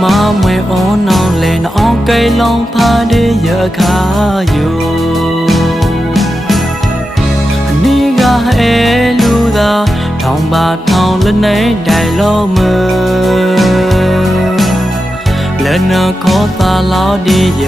မမွေအောင်းနောင်လဲနောင်ကဲလုံးဖားတဲ့ရခါယူအနီးကဟဲလူသာထောင်ပါထောင်လက်နေတိုင်လုံးမလက်နခေါ်သာလောက်ဒီရ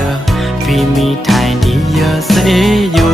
ဖီမီထိုင်ဒီရစေယူ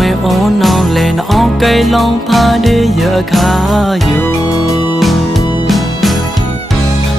မမွေအောင်းနောင်လဲနောင်ကဲလုံးဖားတဲ့ရခါယူ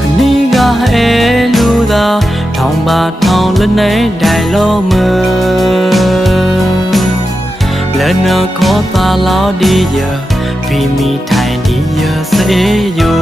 အနီးကဟဲလူသာထောင်ပါထောင်လက်နေတိုင်လုံးမလက်နခေါ်သာလောက်ဒီရဖီမီထိုင်ဒီရစေယူ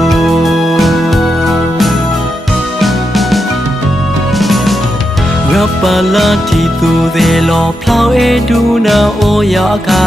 ပလာတီသူသေးလောဖလောင်းအေဒူနာအိုယာခါ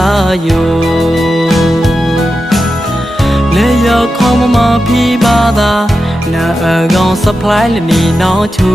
ယိုလေရခေါမမဖီပါသာနာအကောင် supply လနီနောင်းချူ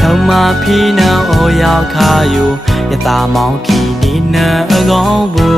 ဓမ္မဖီနာအိုယာခါယိုယတာမောင်ခီနီနာအကောင်ဘူ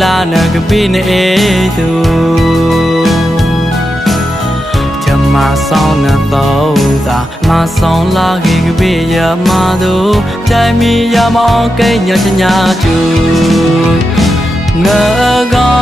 လာနာကပိနေသူဂျမဆောင်နာတော့သာမဆောင်လာခေကပိယမသူတိုင်မီယမောကဲညချညာကျူငါကော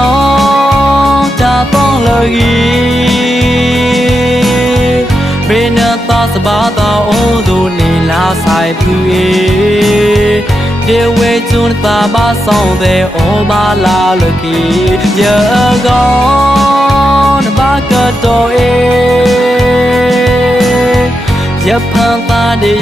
င်တာတော့လကြီးဘေနတာစဘာတာအိုဒူနေလာဆိုင်ဖူအေဒေဝေကျွန်းတာဘာဆောင်တဲ့ဩဘာလာလကီရကောင်နဘာကတော်အေရဖန်သား de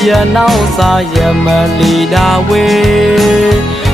ရနောက်စာရမလီဒါဝေ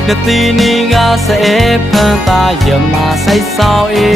နတိနီကစဲဖန်သားရမဆိုင်ဆောင်အေ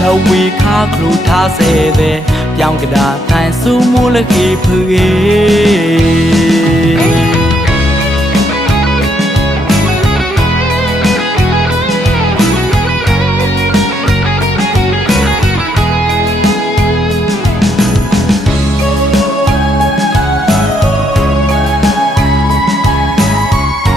လဝီခါခလူထားစေတဲ့ပြောင်းကဒါထိုင်စုမူလကီဖူအေ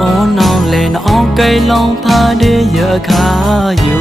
အောင်းနောင်လဲနောင်ကဲလုံးဖားတဲ့ရခါယူ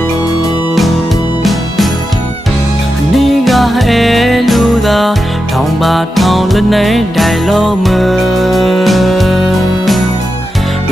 အနီးကဟဲလူသာထောင်ပါထောင်လက်နေတိုင်လုံးမ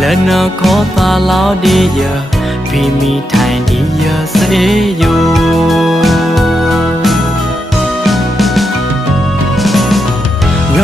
လက်နခေါ်သာလောက်ဒီရဖီမီထိုင်ဒီရစေယူ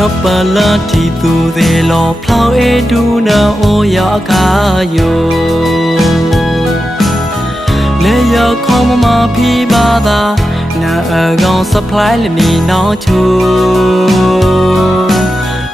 ငါပလာတီသူသေးလောဖလောင်းအေဒူနာအိုယာခါယိုလေရခေါမမဖီပါသာနာအကောင် supply လနီနောင်းချူ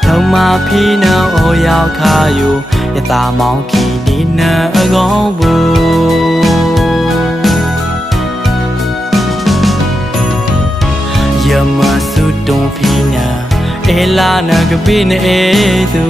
ဓမ္မဖီနာအိုယာခါယိုယတာမောင်ခီဒီနာအကောင်ဘူယမစုတုံဖီနာ အေလာနာကပိနေသူ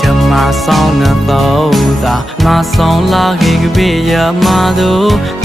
ဂျမဆောင်နာတော့သာမဆောင်လာခေကပိယမသူ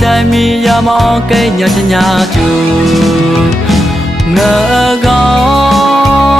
တိုင်မီယမောကဲညချညာကျူငါကော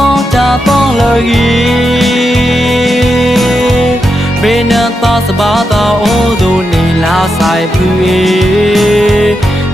င်တာပေါင်းလကြီးဘေနတာစဘာတာအိုဒူနီလာဆိုင်ဖူ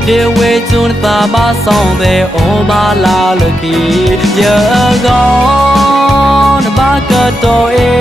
အေဒေဝေကျွန်းတာဘာဆောင်တဲ့ဩဘာလာလကီရကောင်နဘာကတော်အေ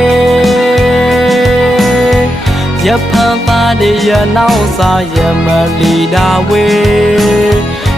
ရဖန်သား de ရနောက်စာရမလီဒါဝေ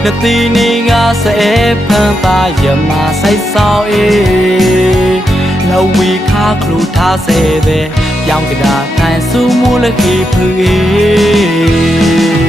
နတိနီငါစဲဖန်သားရမဆိုင်ဆောင်အေလဝီခါခလူထားစေတဲ့ပြောင်းကဒါထိုင်စုမူလကီဖူအေ